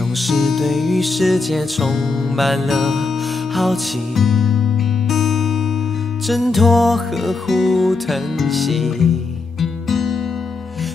总是对于世界充满了好奇，挣脱呵护疼惜，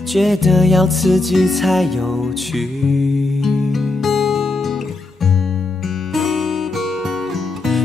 觉得要刺激才有趣。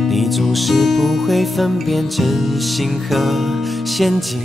你总是不会分辨真心和陷阱，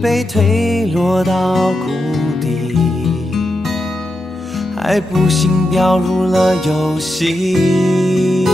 被推落到谷底，还不幸掉入了游戏。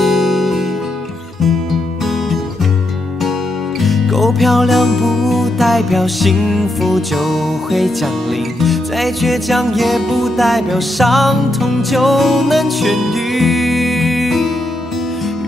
够漂亮不代表幸福就会降临，再倔强也不代表伤痛就能痊愈。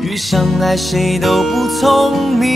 遇上爱谁都不聪明，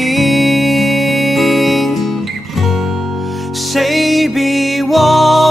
谁比我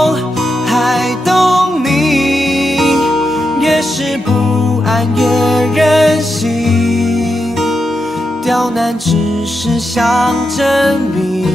不安越任性，刁难只是想证明，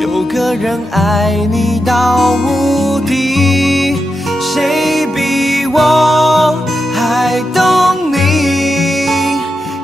有个人爱你到无敌。谁比我还懂你？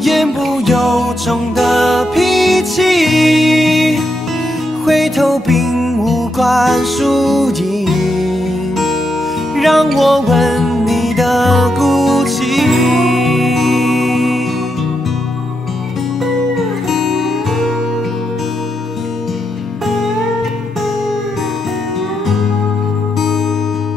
言不由衷的脾气，回头并无关输赢，让我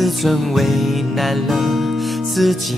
自尊为难了自己，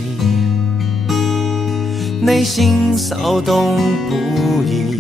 内心骚动不已，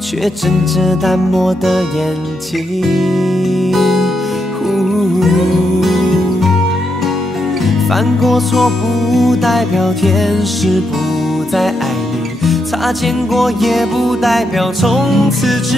却睁着淡漠的眼睛。呼犯过错不代表天使不再爱你，擦肩过也不代表从此只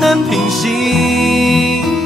能平行。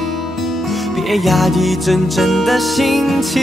也压抑真正的心情。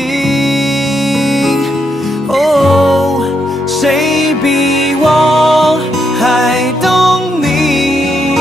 哦，谁比我还懂你？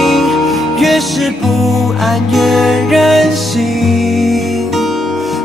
越是不安越任性，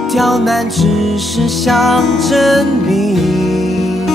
刁难只是想证明，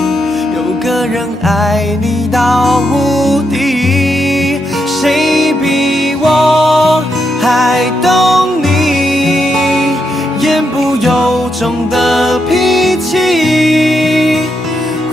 有个人爱你到无敌。谁比我还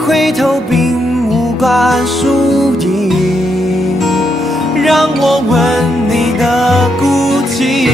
回头并无关输赢，让我吻你的骨气。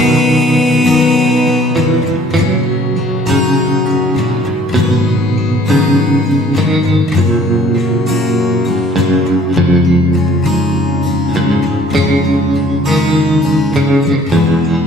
谁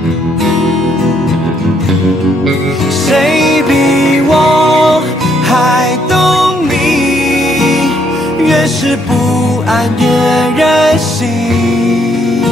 是不安越任性，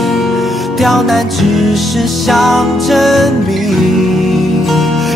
刁难只是想证明，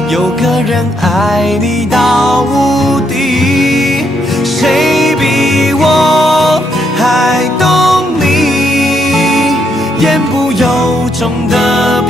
有个人爱你到无敌。谁比我还懂你？言不由衷的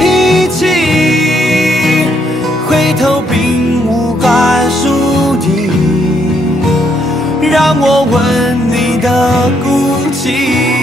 的孤寂。